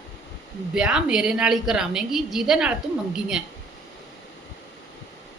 ਵਿਆਹ ਮੇਰੇ ਨਾਲ ਹੀ ਕਰਾਵੇਂਗੀ, ਜਿਹਦੇ ਨਾਲ ਤੂੰ ਮੰਗੀ ਹੈ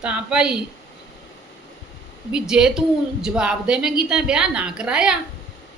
ਤਾਂ ਭਾਈ, ਵੀ ਜੇ ਤੂੰ ਜਵਾਬ ਦੇਵੇਂਗੀ ਤਾਂ ਵਿਆਹ ਨਾ ਕਰਾਇਆ,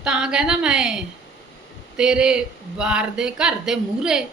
ਤਾਂ ਕਹਿੰਦਾ ਮੈਂ ਤੇਰੇ ਬਾਰ ਦੇ ਘਰ ਦੇ ਮੂਹਰੇ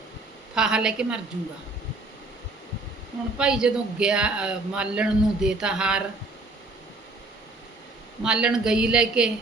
ਫਾਹਾ ਲੈ ਕੇ ਮਰ ਜੂੰਗਾ। ਹੁਣ ਭਾਈ ਜਦੋਂ ਗਿਆ ਮਾਲਣ ਨੂੰ ਦੇਤਾ ਹਾਰ, ਮਾਲਣ ਗਈ ਲੈ ਕੇ,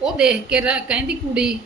ਉਹ ਦੇਖ ਕੇ ਕਹਿੰਦੀ ਕੁੜੀ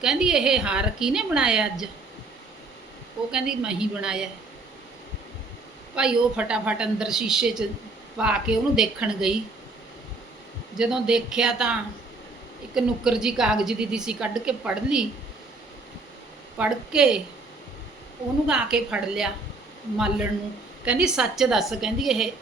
ਕਹਿੰਦੀ ਇਹ ਹਾਰ ਕਿਹਨੇ ਬਣਾਇਆ ਅੱਜ? ਉਹ ਕਹਿੰਦੀ ਮੈਂ ਹੀ ਬਣਾਇਆ। ਭਾਈ ਉਹ ਫਟਾਫਟ ਅੰਦਰ ਸ਼ੀਸ਼ੇ 'ਚ ਪਾ ਕੇ ਉਹਨੂੰ ਦੇਖਣ ਗਈ। ਜਦੋਂ ਦੇਖਿਆ ਤਾਂ ਇੱਕ ਨੁੱਕਰ ਜੀ ਕਾਗਜ਼ ਦੀ ਦਿਸ਼ੀ ਕੱਢ ਕੇ ਪੜ੍ਹ ਲਈ। ਪੜ੍ਹ ਕੇ ਉਹਨੂੰ ਆ ਕੇ ਫੜ ਲਿਆ ਮਾਲਣ ਨੂੰ। ਕਹਿੰਦੀ, ਸੱਚ ਦੱਸ, ਕਹਿੰਦੀ, ਇਹ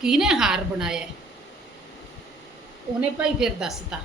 ਕਿਹਨੇ ਹਾਰ ਬਣਾਇਆ? ਉਹਨੇ ਭਾਈ ਫਿਰ ਦੱਸਤਾ।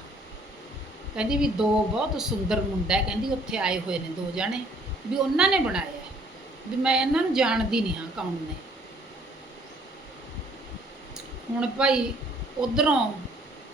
ਕਹਿੰਦੀ ਵੀ ਦੋ ਬਹੁਤ ਸੁੰਦਰ ਮੁੰਡਾ ਹੈ। ਕਹਿੰਦੀ ਉੱਥੇ ਆਏ ਹੋਏ ਨੇ ਦੋ ਜਾਣੇ। ਵੀ ਉਹਨਾਂ ਨੇ ਬਣਾਇਆ ਵੀ ਮੈਂ ਇਹਨਾਂ ਨੂੰ ਜਾਣਦੀ ਨਹੀਂ ਹਾਂ ਕੌਣ ਨੇ। ਹੁਣ ਭਾਈ ਉਧਰੋਂ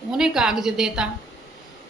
ਉਹਨੇ ਕਾਗਜ਼ ਦੇਤਾ।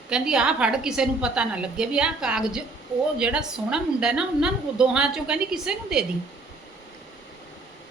ਕਹਿੰਦੀ ਆਹ ਫੜ, ਕਿਸੇ ਨੂੰ ਪਤਾ ਨਾ ਲੱਗੇ ਵੀ ਆਹ ਕਾਗਜ਼, ਉਹ ਜਿਹੜਾ ਸੋਹਣਾ ਮੁੰਡਾ ਨਾ, ਉਹਨਾਂ ਨੂੰ ਦੋਹਾਂ ਚੋਂ ਕਹਿੰਦੀ ਕਿਸੇ ਨੂੰ ਦੇ ਦੀ।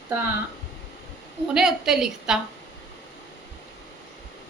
ਤਾਂ ਉਹਨੇ ਉੱਤੇ ਲਿਖਤਾ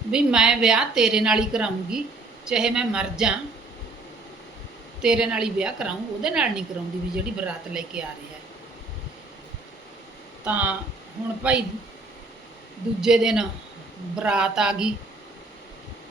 ਵੀ ਮੈਂ ਵਿਆਹ ਤੇਰੇ ਨਾਲ ਹੀ ਕਰਾਉਂਗੀ ਚਾਹੇ ਮੈਂ ਮਰ ਜਾ ਤੇਰੇ ਨਾਲ ਹੀ ਵਿਆਹ ਕਰਾਉਂ ਉਹਦੇ ਨਾਲ ਨਹੀਂ ਕਰਾਉਂਦੀ ਵੀ ਜਿਹੜੀ ਬਰਾਤ ਲੈ ਕੇ ਆ ਰਿਹਾ ਹੈ। ਤਾਂ ਹੁਣ ਭਾਈ ਦੂਜੇ ਦਿਨ ਬਰਾਤ ਆ ਗਈ।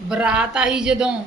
ਬਰਾਤ ਆਈ ਜਦੋਂ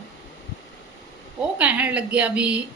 ਉਹ ਕਹਿਣ ਲੱਗਿਆ ਵੀ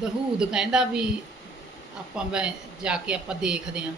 ਦਹੂਦ ਕਹਿੰਦਾ ਵੀ ਆਪਾਂ ਮੈਂ ਜਾ ਕੇ ਆਪਾਂ ਦੇਖਦੇ ਆਂ।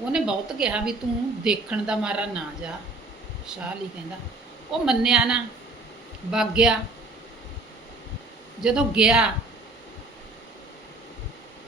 ਉਹਨੇ ਬਹੁਤ ਕਿਹਾ ਵੀ ਤੂੰ ਦੇਖਣ ਦਾ ਮਾਰਾ ਨਾ ਜਾ। ਸ਼ਾਹ ਲਈ ਕਹਿੰਦਾ, ਉਹ ਮੰਨਿਆ ਨਾ, ਵਗ ਗਿਆ। ਜਦੋਂ ਗਿਆ,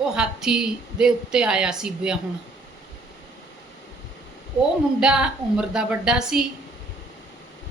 ਉਹ ਹਾਥੀ ਦੇ ਉੱਤੇ ਆਇਆ ਸੀ ਵਿਆਹੁਣ ਉਹ ਮੁੰਡਾ ਉਮਰ ਦਾ ਵੱਡਾ ਸੀ,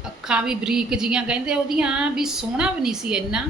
ਅੱਖਾਂ ਵੀ ਬਰੀਕ ਜੀਆਂ, ਕਹਿੰਦੇ ਉਹਦੀਆਂ ਵੀ ਸੋਹਣਾ ਵੀ ਨਹੀਂ ਸੀ ਇੰਨਾ।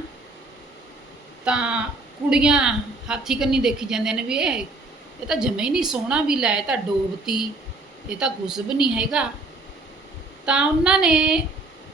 ਤਾਂ ਕੁੜੀਆਂ ਹਾਥੀ ਕੰਨੀ ਦੇਖੀ ਜਾਂਦੇ ਨੇ ਵੀ ਇਹ ਇਹ ਤਾਂ ਜਮੇ ਹੀ ਨਹੀਂ ਸੋਹਣਾ ਵੀ ਲੈ, ਇਹ ਤਾਂ ਡੋਬਤੀ, ਇਹ ਤਾਂ ਕੁਝ ਵੀ ਨਹੀਂ ਹੈਗਾ। ਤਾਂ ਉਹਨਾਂ ਨੇ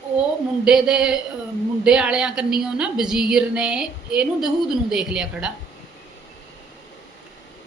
ਉਹ ਮੁੰਡੇ ਦੇ ਮੁੰਡੇ ਵਾਲਿਆਂ ਕੰਨੀਓ ਨਾ ਵਜ਼ੀਰ ਨੇ ਇਹਨੂੰ ਦਹੂਦ ਨੂੰ ਦੇਖ ਲਿਆ ਖੜਾ।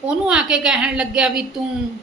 ਉਹਨੂੰ ਆ ਕੇ ਕਹਿਣ ਲੱਗਿਆ ਵੀ ਤੂੰ,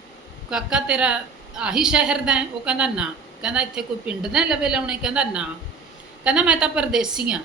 ਕਾਕਾ ਤੇਰਾ ਆਹੀ ਸ਼ਹਿਰ ਦਾ ਉਹ ਕਹਿੰਦਾ, ਨਾ। ਕਹਿੰਦਾ, ਇੱਥੇ ਕੋਈ ਪਿੰਡ ਦਾ ਲਵੇ ਲਾਉਣੇ? ਕਹਿੰਦਾ, ਨਾ। ਕਹਿੰਦਾ, ਮੈਂ ਤਾਂ ਪਰਦੇਸੀ ਆ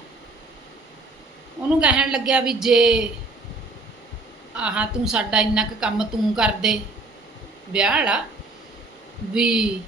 ਉਹਨੂੰ ਕਹਿਣ ਲੱਗਿਆ ਵੀ ਜੇ ਆਹ ਤੂੰ ਸਾਡਾ ਇੰਨਾ ਕੁ ਕੰਮ ਤੂੰ ਕਰ ਦੇ ਵਿਆਹ ਵਾਲਾ ਵੀ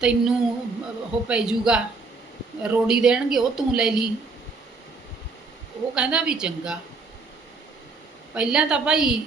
ਤੈਨੂੰ ਉਹ ਪੈ ਜੂਗਾ, ਰੋੜੀ ਦੇਣਗੇ, ਉਹ ਤੂੰ ਲੈ ਲਈ। ਉਹ ਕਹਿੰਦਾ ਵੀ ਚੰਗਾ। ਪਹਿਲਾਂ ਤਾਂ ਭਾਈ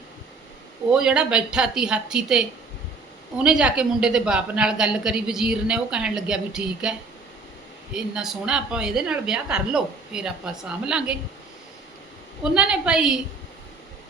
ਉਹ ਜਿਹੜਾ ਬੈਠਾ ਤੀ ਹਾਥੀ ਤੇ, ਉਹਨੇ ਜਾ ਕੇ ਮੁੰਡੇ ਦੇ ਬਾਪ ਨਾਲ ਗੱਲ ਕਰੀ, ਵਜ਼ੀਰ ਨੇ ਉਹ ਕਹਿਣ ਲੱਗਿਆ ਵੀ ਠੀਕ ਹੈ। ਇਹ ਇੰਨਾ ਸੋਹਣਾ ਆਪਾਂ ਇਹਦੇ ਨਾਲ ਵਿਆਹ ਕਰ ਲਓ, ਫਿਰ ਆਪਾਂ ਸਾਂਭ ਲਾਂਗੇ। ਉਹਨਾਂ ਨੇ ਭਾਈ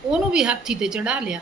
ਉਹਨੂੰ ਵੀ ਹਾਥੀ ਤੇ ਚੜਾ ਲਿਆ,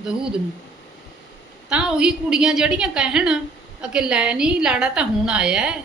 ਦਹੂਦ ਨੂੰ। ਤਾਂ ਉਹੀ ਕੁੜੀਆਂ ਜਿਹੜੀਆਂ ਕਹਿਣ ਕਿ ਲੈ ਨਹੀਂ ਲਾੜਾ ਤਾਂ ਹੁਣ ਆਇਆ ਹੈ।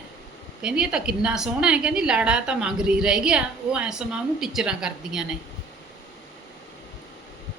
ਕਹਿੰਦੀ ਇਹ ਤਾਂ ਕਿੰਨਾ ਸੋਹਣਾ ਹੈ, ਕਹਿੰਦੀ ਲਾੜਾ ਤਾਂ ਮੰਗਰੀ ਰਹਿ ਗਿਆ, ਉਹ ਐ ਸਮਾਂ ਉਹਨੂੰ ਟੀਚਰਾਂ ਕਰਦੀਆਂ ਨੇ।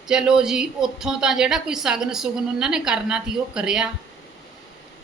ਚਲੋ ਜੀ, ਉੱਥੋਂ ਤਾਂ ਜਿਹੜਾ ਕੋਈ ਸਗਨ ਸੁਗਨ ਉਹਨਾਂ ਨੇ ਕਰਨਾ ਸੀ, ਉਹ ਕਰਿਆ।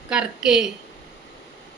ਕਰਕੇ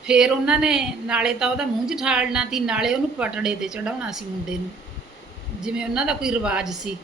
ਫਿਰ ਉਹਨਾਂ ਨੇ ਨਾਲੇ ਤਾਂ ਉਹਦਾ ਮੂੰਹ 'ਚ ਠਾਲਣਾ ਸੀ, ਨਾਲੇ ਉਹਨੂੰ ਪਟੜੇ ਤੇ ਚੜਾਉਣਾ ਸੀ ਮੁੰਡੇ ਨੂੰ। ਜਿਵੇਂ ਉਹਨਾਂ ਦਾ ਕੋਈ ਰਿਵਾਜ ਸੀ।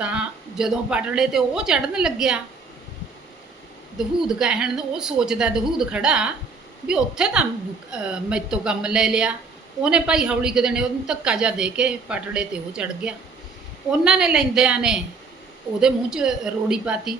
ਤਾਂ ਜਦੋਂ ਪਟੜੇ ਤੇ ਉਹ ਚੜਨ ਲੱਗਿਆ ਦਹੂਦ ਕਹਿਣ ਉਹ ਸੋਚਦਾ ਦਹੂਦ ਖੜਾ ਵੀ ਉੱਥੇ ਤਾਂ ਅਹ, ਕੰਮ ਲੈ ਲਿਆ। ਉਹਨੇ ਭਾਈ ਹੌਲੀ ਕਦੇ ਨੇ ਉਹਨੂੰ ਧੱਕਾ ਜਾ ਦੇ ਕੇ ਪਟੜੇ ਤੇ ਉਹ ਚੜ ਗਿਆ। ਉਹਨਾਂ ਨੇ ਲੈਂਦਿਆਂ ਨੇ ਉਹਦੇ ਮੂੰਹ 'ਚ ਰੋੜੀ ਪਾਤੀ।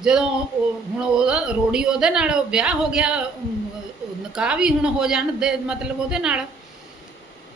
ਜਦੋਂ ਉਹ ਹੁਣ ਉਹਦਾ ਰੋੜੀ ਉਹਦੇ ਨਾਲ ਵਿਆਹ ਹੋ ਗਿਆ ਅਮ, ਨਿਕਾਹ ਵੀ ਹੁਣ ਹੋ ਜਾਣ ਦੇ ਮਤਲਬ ਉਹਦੇ ਨਾਲ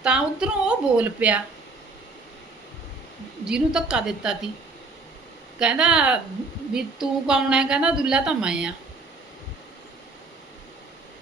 ਤਾਂ ਉਧਰੋਂ ਉਹ ਬੋਲ ਪਿਆ ਜਿਹਨੂੰ ਧੱਕਾ ਦਿੱਤਾ ਤੀ ਕਹਿੰਦਾ ਵੀ ਤੂੰ ਕੌਣ ਹੈ? ਕਹਿੰਦਾ ਦੁੱਲਾ ਤਾਂ ਮੈਂ ਆ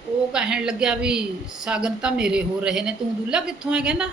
ਉਹ ਕਹਿਣ ਲੱਗਿਆ ਵੀ ਸਾਗਨ ਤਾਂ ਮੇਰੇ ਹੋ ਰਹੇ ਨੇ। ਤੂੰ ਦੁੱਲਾ ਕਿੱਥੋਂ ਹੈ? ਕਹਿੰਦਾ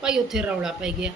ਭਾਈ ਉੱਥੇ ਰੌਲਾ ਪੈ ਗਿਆ।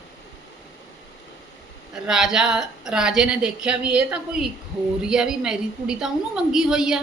ਰਾਜਾ, ਰਾਜੇ ਨੇ ਦੇਖਿਆ ਵੀ ਇਹ ਤਾਂ ਕੋਈ ਹੋ ਰਹੀ ਆ ਵੀ ਮੇਰੀ ਕੁੜੀ ਤਾਂ ਉਹਨੂੰ ਮੰਗੀ ਹੋਈ ਆ।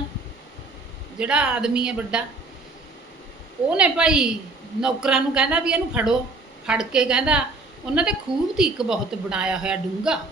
ਜਿਹੜਾ ਆਦਮੀ ਹੈ ਵੱਡਾ। ਉਹਨੇ ਭਾਈ ਨੌਕਰਾਂ ਨੂੰ ਕਹਿੰਦਾ ਵੀ ਇਹਨੂੰ ਫੜੋ। ਫੜ ਕੇ ਕਹਿੰਦਾ ਉਹਨਾਂ ਦੇ ਖੂਬ ਦੀ ਇੱਕ ਬਹੁਤ ਬਣਾਇਆ ਹੋਇਆ ਡੂੰਗਾ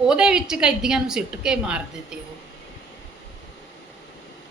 ਉਹਦੇ ਵਿੱਚ ਕੈਦੀਆਂ ਨੂੰ ਸਿੱਟ ਕੇ ਮਾਰ ਦਿੱਤੇ ਉਹ।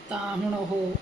ਤਾਂ ਹੁਣ ਉਹ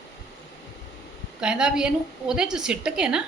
ਕਹਿੰਦਾ ਵੀ ਇਹਨੂੰ ਉਹਦੇ 'ਚ ਸਿੱਟ ਕੇ ਨਾ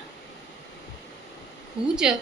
ਖੂਹ 'ਚ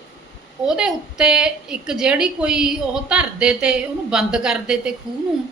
ਉਹਦੇ ਉੱਤੇ ਇੱਕ ਜਿਹੜੀ ਕੋਈ ਉਹ ਧਰਦੇ ਤੇ ਉਹਨੂੰ ਬੰਦ ਕਰਦੇ ਤੇ ਖੂਹ ਨੂੰ,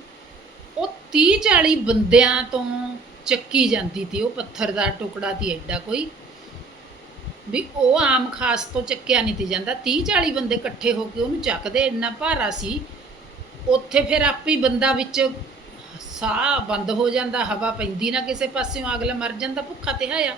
ਉਹ 30 40 ਬੰਦਿਆਂ ਤੋਂ ਚੱਕੀ ਜਾਂਦੀ ਤੀ, ਉਹ ਪੱਥਰ ਦਾ ਟੁਕੜਾ ਤੀ ਐਡਾ ਕੋਈ। ਵੀ ਉਹ ਆਮ ਖਾਸ ਤੋਂ ਚੱਕਿਆ ਨਹੀਂ ਤੀ ਜਾਂਦਾ। 30 40 ਬੰਦੇ ਇਕੱਠੇ ਹੋ ਕੇ ਉਹਨੂੰ ਚੱਕਦੇ, ਇੰਨਾ ਭਾਰਾ ਸੀ। ਉੱਥੇ ਫਿਰ ਆਪੇ ਹੀ ਬੰਦਾ ਵਿੱਚ ਸਾਹ ਬੰਦ ਹੋ ਜਾਂਦਾ, ਹਵਾ ਪੈਂਦੀ ਨਾ ਕਿਸੇ ਪਾਸਿਓਂ, ਅਗਲਾ ਮਰ ਜਾਂਦਾ, ਭੁੱਖਾ ਤੇ ਹਾਇਆ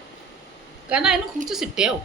ਕਹਿੰਦਾ ਇਹਨੂੰ ਖੂਹ ਚ ਸਿੱਟਿਆ ਉਹ।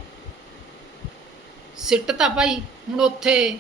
ਸਿੱਟ ਤਾਂ ਭਾਈ, ਹੁਣ ਉੱਥੇ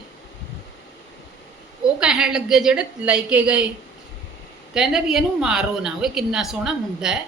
ਉਹ ਕਹਿਣ ਲੱਗੇ ਜਿਹੜੇ ਲੈ ਕੇ ਗਏ। ਕਹਿੰਦੇ ਵੀ ਇਹਨੂੰ ਮਾਰੋ ਨਾ, ਓਏ ਕਿੰਨਾ ਸੋਹਣਾ ਮੁੰਡਾ ਹੈ।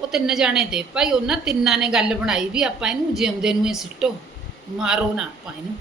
ਉਹ ਤਿੰਨ ਜਾਣੇ ਤੇ ਭਾਈ, ਉਹਨਾਂ ਤਿੰਨਾਂ ਨੇ ਗੱਲ ਬਣਾਈ ਵੀ ਆਪਾਂ ਇਹਨੂੰ ਜਿਉਂਦੇ ਨੂੰ ਹੀ ਸਿੱਟੋ। ਮਾਰੋ ਨਾ ਆਪਾਂ ਇਹਨੂੰ।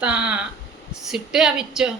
ਤਾਂ ਸਿੱਟਿਆ ਵਿੱਚ,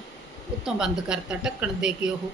ਉੱਤੋਂ ਬੰਦ ਕਰਤਾ, ਢੱਕਣ ਦੇ ਕੇ ਉਹ।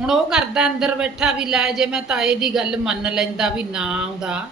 ਹੁਣ ਉਹ ਕਰਦਾ ਅੰਦਰ ਬੈਠਾ ਵੀ ਲੈ, ਜੇ ਮੈਂ ਤਾਏ ਦੀ ਗੱਲ ਮੰਨ ਲੈਂਦਾ ਵੀ ਨਾ ਆਉਂਦਾ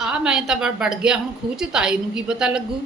ਆ ਮੈਂ ਤਾਂ ਵੜ ਗਿਆ। ਹੁਣ ਖੂਹ ਚ ਤਾਏ ਨੂੰ ਕੀ ਪਤਾ ਲੱਗੂ?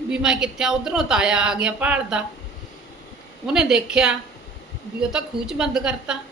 ਵੀ ਮੈਂ ਕਿੱਥੇ ਆ? ਉਧਰੋਂ ਤਾਇਆ ਆ ਗਿਆ ਭਾਲਦਾ। ਉਹਨੇ ਦੇਖਿਆ ਵੀ ਉਹ ਤਾਂ ਖੂਹ ਚ ਬੰਦ ਕਰਤਾ।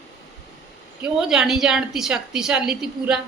ਕਿ ਉਹ ਜਾਣੀ ਜਾਣਤੀ ਸ਼ਕਤੀਸ਼ਾਲੀ ਤੀ ਪੂਰਾ?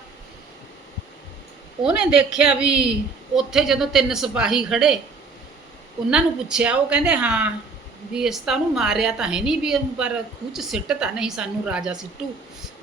ਉਹਨੇ ਦੇਖਿਆ ਵੀ ਉੱਥੇ ਜਦੋਂ ਤਿੰਨ ਸਿਪਾਹੀ ਖੜੇ, ਉਹਨਾਂ ਨੂੰ ਪੁੱਛਿਆ, ਉਹ ਕਹਿੰਦੇ, ਹਾਂ, ਵੀ ਇਸ ਤਾਂ ਉਹਨੂੰ ਮਾਰਿਆ ਤਾਂ ਹੈ ਨਹੀਂ ਵੀ ਉਹਨੂੰ ਪਰ ਖੂਹ ਚ ਸਿੱਟ ਤਾਂ ਨਹੀਂ ਸਾਨੂੰ ਰਾਜਾ ਸਿੱਟੂ,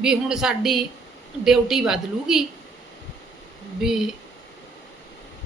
ਵੀ ਹੁਣ ਸਾਡੀ ਡਿਊਟੀ ਬਦਲੂਗੀ ਵੀ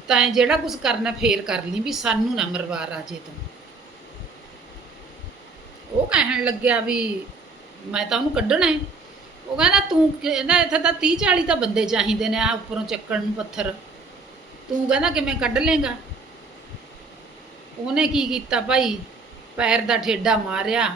ਤਾਂ ਇਹ ਜਿਹੜਾ ਕੁਝ ਕਰਨਾ ਫੇਰ ਕਰ ਲਈ, ਵੀ ਸਾਨੂੰ ਨਾ ਮਰਵਾ ਰਾਜੇ ਤੋਂ। ਉਹ ਕਹਿਣ ਲੱਗਿਆ ਵੀ ਮੈਂ ਤਾਂ ਉਹਨੂੰ ਕੱਢਣਾ ਹੈ। ਉਹ ਕਹਿੰਦਾ ਤੂੰ ਕਹਿੰਦਾ ਇੱਥੇ ਤਾਂ 30 40 ਤਾਂ ਬੰਦੇ ਚਾਹੀਦੇ ਨੇ ਆ ਉੱਪਰੋਂ ਚੱਕਣ ਨੂੰ ਪੱਥਰ। ਤੂੰ ਕਹਿੰਦਾ ਕਿਵੇਂ ਕੱਢ ਲੇਗਾ ਉਹਨੇ ਕੀ ਕੀਤਾ ਭਾਈ? ਪੈਰ ਦਾ ਠੇਡਾ ਮਾਰਿਆ।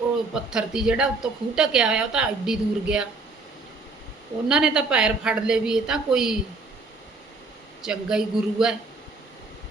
ਉਹ ਪੱਥਰ ਤੀ ਜਿਹੜਾ ਉੱਤੋਂ ਖੂਹ ਟਕਿਆ ਹੋਇਆ, ਉਹ ਤਾਂ ਐਡੀ ਦੂਰ ਗਿਆ। ਉਹਨਾਂ ਨੇ ਤਾਂ ਪੈਰ ਫੜ ਲਏ ਵੀ ਇਹ ਤਾਂ ਕੋਈ ਚੰਗਾ ਹੀ ਗੁਰੂ ਹੈ।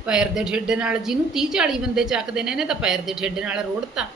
ਪੈਰ ਦੇ ਠੇਡੇ ਨਾਲ ਜਿਹਨੂੰ 30 40 ਬੰਦੇ ਚੱਕਦੇ ਨੇ, ਇਹਨੇ ਤਾਂ ਪੈਰ ਦੇ ਠੇਡੇ ਨਾਲ ਰੋੜਤਾ।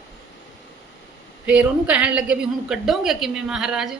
ਫਿਰ ਉਹਨੂੰ ਕਹਿਣ ਲੱਗੇ ਵੀ ਹੁਣ ਕੱਢੋਗੇ ਕਿਵੇਂ ਮਹਾਰਾਜ?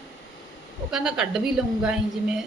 ਉਹ ਕਹਿੰਦਾ, ਕੱਢ ਵੀ ਲਊਂਗਾ ਹੀ ਜਿਵੇਂ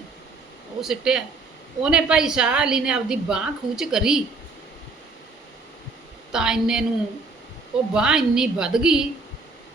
ਉਹ ਸਿੱਟਿਆ। ਉਹਨੇ ਭਾਈ ਸ਼ਾਹ ਅਲੀ ਨੇ ਆਪਦੀ ਬਾਹ ਖੂਚ ਕਰੀ। ਤਾਂ ਇੰਨੇ ਨੂੰ ਉਹ ਬਾਹ ਇੰਨੀ ਵੱਧ ਗਈ,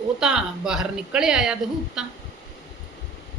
ਉਹ ਤਾਂ ਬਾਹਰ ਨਿਕਲ ਆਇਆ ਦਹੂਤਾਂ।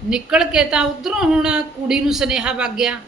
ਨਿਕਲ ਕੇ ਤਾਂ ਉਧਰੋਂ ਹੁਣ ਕੁੜੀ ਨੂੰ ਸੁਨੇਹਾ ਵਗ ਗਿਆ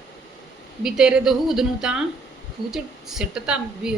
ਵੀ ਤੇਰੇ ਦਹੂਦ ਨੂੰ ਤਾਂ ਖੂਚ ਸਿੱਟ ਸਿੱਟਤਾ ਵੀ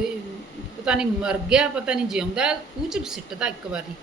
ਪਤਾ ਨਹੀਂ ਮਰ ਗਿਆ, ਪਤਾ ਨਹੀਂ ਜਿਉਂਦਾ ਖੂਹ ਚ ਸਿੱਟਤਾ ਇੱਕ ਵਾਰੀ।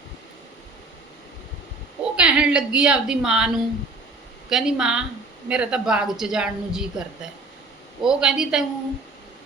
ਕਹਿਣ ਲੱਗੀ ਆਪਦੀ ਮਾਂ ਨੂੰ, ਕਹਿੰਦੀ, ਮਾਂ, ਮੇਰਾ ਤਾਂ ਬਾਗ 'ਚ ਜਾਣ ਨੂੰ ਜੀ ਕਰਦਾ ਹੈ। ਉਹ ਕਹਿੰਦੀ ਤੈਨੂੰ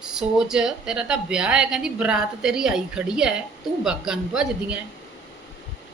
ਸੋਚ, ਤੇਰਾ ਤਾਂ ਵਿਆਹ ਹੈ। ਕਹਿੰਦੀ, ਬਰਾਤ ਤੇਰੀ ਆਈ ਖੜੀ ਹੈ, ਤੂੰ ਬਾਗਾਂ ਨੂੰ ਭੱਜਦੀ ਐ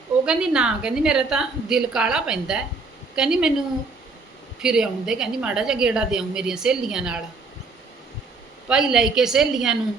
ਉਹ ਕਹਿੰਦੀ, ਨਾ, ਕਹਿੰਦੀ, ਮੇਰਾ ਤਾਂ ਦਿਲ ਕਾਲਾ ਪੈਂਦਾ ਹੈ। ਕਹਿੰਦੀ, ਮੈਨੂੰ ਫਿਰ ਆਉਂਦੇ, ਕਹਿੰਦੀ, ਮਾੜਾ ਜਿਹਾ ਗੇੜਾ ਦੇ ਆਉਂ ਮੇਰੀਆਂ ਸਹੇਲੀਆਂ ਨਾਲ। ਭਾਈ ਲੈ ਕੇ ਸਹੇਲੀਆਂ ਨੂੰ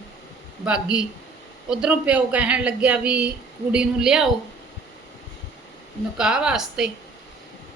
ਬਾਗੀ, ਉਧਰੋਂ ਪਿਓ ਕਹਿਣ ਲੱਗਿਆ ਵੀ ਕੁੜੀ ਨੂੰ ਲਿਆਓ। ਨਿਕਾਹ ਵਾਸਤੇ।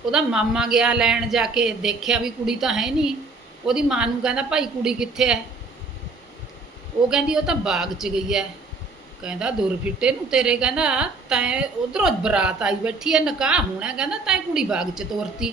ਉਹਦਾ ਮਾਮਾ ਗਿਆ ਲੈਣ ਜਾ ਕੇ, ਦੇਖਿਆ ਵੀ ਕੁੜੀ ਤਾਂ ਹੈ ਨਹੀਂ। ਉਹਦੀ ਮਾਂ ਨੂੰ ਕਹਿੰਦਾ, ਭਾਈ, ਕੁੜੀ ਕਿੱਥੇ ਹੈ ਉਹ ਕਹਿੰਦੀ, ਉਹ ਤਾਂ ਬਾਗ 'ਚ ਗਈ ਹੈ ਕਹਿੰਦਾ, ਦੁਰ ਫਿੱਟੇ ਨੂੰ ਤੇਰੇ। ਕਹਿੰਦਾ, ਤੈਂ ਉਧਰੋਂ ਬਰਾਤ ਆਈ ਬੈਠੀ ਹੈ ਨਿਕਾਹ ਹੋਣਾ। ਕਹਿੰਦਾ, ਤੈਂ ਕੁੜੀ ਬਾਗ 'ਚ ਤੋਰਤੀ।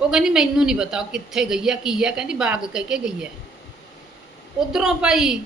ਉਹ ਕਹਿੰਦੀ, ਮੈਨੂੰ ਨਹੀਂ ਪਤਾ, ਉਹ ਕਿੱਥੇ ਗਈ ਹੈ ਕੀ ਹੈ ਕਹਿੰਦੀ, ਬਾਗ ਕਹਿ ਕੇ ਗਈ ਹੈ ਉਧਰੋਂ ਭਾਈ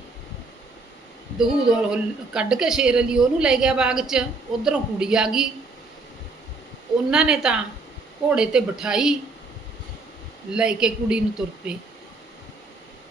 ਦਹੂ ਦੋ ਕੱਢ ਕੇ ਸ਼ੇਰ ਅਲੀ, ਉਹਨੂੰ ਲੈ ਗਿਆ ਬਾਗ 'ਚ। ਉਧਰੋਂ ਕੁੜੀ ਆ ਗਈ। ਉਹਨਾਂ ਨੇ ਤਾਂ ਘੋੜੇ ਤੇ ਬਿਠਾਈ ਲੈ ਕੇ ਕੁੜੀ ਨੂੰ ਤੁਰ ਪਏ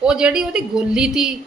ਉਹ ਜਿਹੜੀ ਉਹਦੀ ਗੋਲੀ ਤੀ,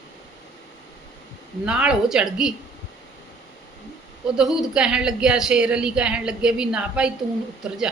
ਨਾਲ ਉਹ ਚੜ ਗਈ। ਉਹ ਦਹੂਦ ਕਹਿਣ ਲੱਗਿਆ, ਸ਼ੇਰ ਅਲੀ ਕਹਿਣ ਲੱਗੇ ਵੀ ਨਾ ਭਾਈ ਤੂੰ ਉਤਰ ਜਾ।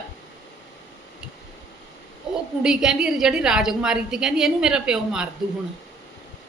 ਉਹ ਕੁੜੀ ਕਹਿੰਦੀ, ਜਿਹੜੀ ਰਾਜਕੁਮਾਰੀ ਤੀ, ਕਹਿੰਦੀ ਇਹਨੂੰ ਮੇਰਾ ਪਿਓ ਮਾਰ ਦੂ ਹੁਣ,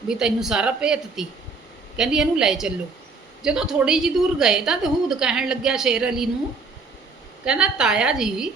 ਵੀ ਤੈਨੂੰ ਸਾਰਾ ਭੇਤ ਤੀ। ਕਹਿੰਦੀ ਇਹਨੂੰ ਲੈ ਚੱਲੋ। ਜਦੋਂ ਥੋੜੀ ਜੀ ਦੂਰ ਗਏ ਤਾਂ ਦਹੂਦ ਕਹਿਣ ਲੱਗਿਆ ਸ਼ੇਰ ਅਲੀ ਨੂੰ ਕਹਿੰਦਾ ਤਾਇਆ ਜੀ,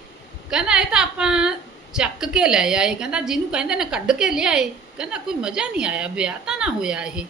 ਕਹਿੰਦਾ ਇਹ ਤਾਂ ਆਪਾਂ ਚੱਕ ਕੇ ਲੈ ਆਏ, ਕਹਿੰਦਾ ਜਿਹਨੂੰ ਕਹਿੰਦੇ ਨੇ ਕੱਢ ਕੇ ਲਿਆਏ, ਕਹਿੰਦਾ ਕੋਈ ਮਜ਼ਾ ਨਹੀਂ ਆਇਆ, ਵਿਆਹ ਤਾਂ ਨਾ ਹੋਇਆ ਇਹ।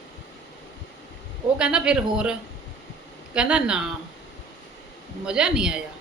ਉਹ ਕਹਿੰਦਾ ਫਿਰ ਹੋਰ, ਕਹਿੰਦਾ ਨਾ, ਮਜ਼ਾ ਨਹੀਂ ਆਇਆ।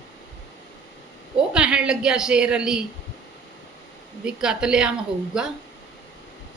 ਉਹ ਕਹਿਣ ਲੱਗਿਆ ਸ਼ੇਰ ਅਲੀ ਵੀ ਕਤਲੇਆਮ ਹੋਊਗਾ,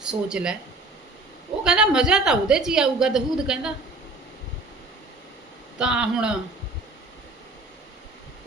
ਸੋਚ ਲੈ। ਉਹ ਕਹਿੰਦਾ ਮਜ਼ਾ ਤਾਂ ਉਹਦੇ 'ਚ ਹੀ ਆਊਗਾ ਦਹੂਦ ਕਹਿੰਦਾ। ਤਾਂ ਹੁਣ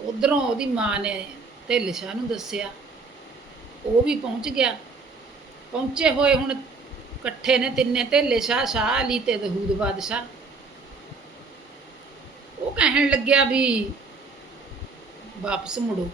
ਉਧਰੋਂ ਉਹਦੀ ਮਾਂ ਨੇ ਢਿੱਲ ਸ਼ਾਹ ਨੂੰ ਦੱਸਿਆ। ਉਹ ਵੀ ਪਹੁੰਚ ਗਿਆ। ਪਹੁੰਚੇ ਹੋਏ ਹੁਣ ਇਕੱਠੇ ਨੇ ਤਿੰਨੇ ਢਿੱਲੇ ਸ਼ਾਹ ਸ਼ਾਹ ਅਲੀ ਤੇ ਦਹੂਦ ਬਾਦਸ਼ਾਹ। ਉਹ ਕਹਿਣ ਲੱਗਿਆ ਵੀ ਵਾਪਸ ਮੁੜੋ।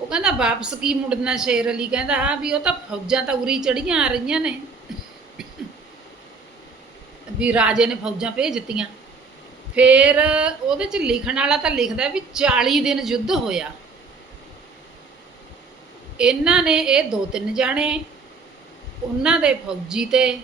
ਉਹ ਕਹਿੰਦਾ, ਵਾਪਸ ਕੀ ਮੁੜਨਾ? ਸ਼ੇਰ ਅਲੀ ਕਹਿੰਦਾ ਆ ਵੀ ਉਹ ਤਾਂ ਫੌਜਾਂ ਤਾਂ ਉਰੀ ਚੜੀਆਂ ਆ ਰਹੀਆਂ ਨੇ। ਵੀ ਰਾਜੇ ਨੇ ਫੌਜਾਂ ਭੇਜ ਦਿੱਤੀਆਂ। ਫਿਰ ਉਹਦੇ ਚ ਲਿਖਣ ਵਾਲਾ ਤਾਂ ਲਿਖਦਾ ਵੀ 40 ਦਿਨ ਯੁੱਧ ਹੋਇਆ। ਇਹਨਾਂ ਨੇ ਇਹ ਦੋ ਤਿੰਨ ਜਾਣੇ ਉਹਨਾਂ ਦੇ ਫੌਜੀ ਤੇ,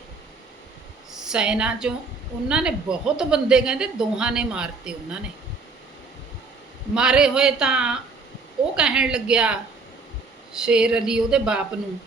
ਸੈਨਾ ਚੋਂ ਉਹਨਾਂ ਨੇ ਬਹੁਤ ਬੰਦੇ ਕਹਿੰਦੇ ਦੋਹਾਂ ਨੇ ਮਾਰਤੇ ਉਹਨਾਂ ਨੇ। ਮਾਰੇ ਹੋਏ ਤਾਂ ਉਹ ਕਹਿਣ ਲੱਗਿਆ ਸ਼ੇਰ ਅਲੀ ਉਹਦੇ ਬਾਪ ਨੂੰ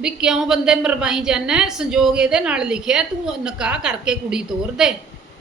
ਵੀ ਕਿਉਂ ਬੰਦੇ ਮਰਵਾਈ ਜਾਂਦਾ ਹੈ? ਸੰਜੋਗ ਇਹਦੇ ਨਾਲ ਲਿਖਿਆ ਤੂੰ ਨਿਕਾਹ ਕਰਕੇ ਕੁੜੀ ਤੋਰ ਦੇ।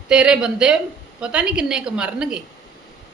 ਤੇਰੇ ਬੰਦੇ ਪਤਾ ਨਹੀਂ ਕਿੰਨੇ ਕੁ ਮਰਨਗੇ।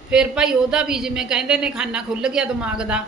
ਫਿਰ ਭਾਈ ਉਹਦਾ ਵੀ ਜਿਵੇਂ ਕਹਿੰਦੇ ਨੇ ਖਾਨਾ ਖੁੱਲ ਗਿਆ ਦਿਮਾਗ ਦਾ,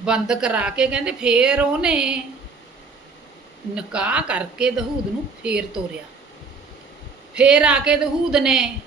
ਬੰਦ ਕਰਾ ਕੇ ਕਹਿੰਦੇ ਫੇਰ ਉਹਨੇ ਨਿਕਾਹ ਕਰਕੇ ਦਹੂਦ ਨੂੰ ਫੇਰ ਤੋਰਿਆ। ਫੇਰ ਆ ਕੇ ਦਹੂਦ ਨੇ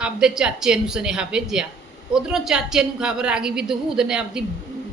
ਆਪਦੇ ਚਾਚੇ ਨੂੰ ਸੁਨੇਹਾ ਭੇਜਿਆ। ਉਧਰੋਂ ਚਾਚੇ ਨੂੰ ਖਬਰ ਆ ਗਈ ਵੀ ਦਹੂਦ ਨੇ ਆਪਦੀ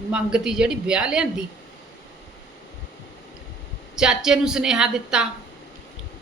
ਮੰਗਤੀ ਜਿਹੜੀ ਵਿਆਹ ਲਿਆਂਦੀ। ਚਾਚੇ ਨੂੰ ਸੁਨੇਹਾ ਦਿੱਤਾ।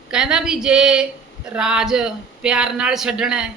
ਕਹਿੰਦਾ ਵੀ ਜੇ ਰਾਜ ਪਿਆਰ ਨਾਲ ਛੱਡਣਾ ਹੈ।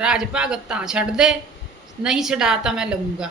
ਰਾਜ ਭਗਤ ਤਾਂ ਛੱਡ ਦੇ ਨਹੀਂ ਛਡਾ ਤਾਂ ਮੈਂ ਲਵਾਂਗਾ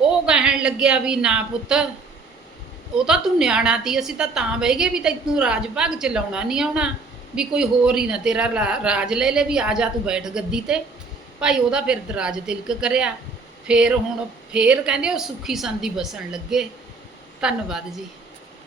ਉਹ ਕਹਿਣ ਲੱਗਿਆ ਵੀ ਨਾ ਪੁੱਤ, ਉਹ ਤਾਂ ਤੂੰ ਨਿਆਣਾ ਤੀ, ਅਸੀਂ ਤਾਂ ਤਾਂ ਬਹਿ ਗਏ ਵੀ ਤੈਨੂੰ ਰਾਜ ਭਾਗ ਚ ਲਾਉਣਾ ਨਹੀਂ ਆਉਣਾ। ਵੀ ਕੋਈ ਹੋਰ ਹੀ ਨਾ ਤੇਰਾ ਰਾਜ ਲੈ ਲੈ ਵੀ ਆ ਜਾ ਤੂੰ ਬੈਠ ਗੱਦੀ ਤੇ। ਭਾਈ ਉਹਦਾ ਫਿਰ ਦਰਾਜ ਤਿਲਕ ਕਰਿਆ। ਫੇਰ ਹੁਣ, ਫੇਰ ਕਹਿੰਦੇ ਉਹ ਸੁੱਖੀ ਸੰਦੀ ਬਸਣ ਲੱਗੇ। ਧੰਨਵਾਦ ਜੀ।